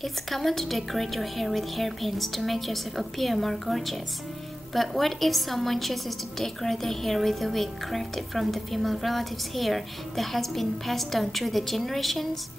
It's common to decorate your hair with hairpins to make yourself appear more gorgeous. But what if someone chooses to decorate their hair with a wig crafted from the female relative's hair that has been passed down through the generations?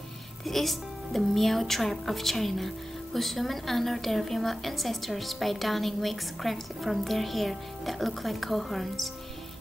This is the Miao tribe of China, whose women honor their female ancestors by donning wigs crafted from their hair that look like cow horns.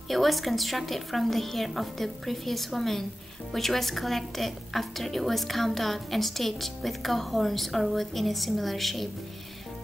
It was constructed from the hair of the previous woman, which was collected after it was combed out and stitched with cow horns or wood in a similar shape.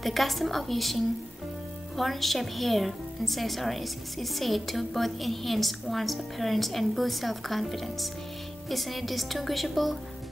The custom of using horn-shaped hair accessories is said to both enhance one's appearance and boost self-confidence. Isn't it distinguishable?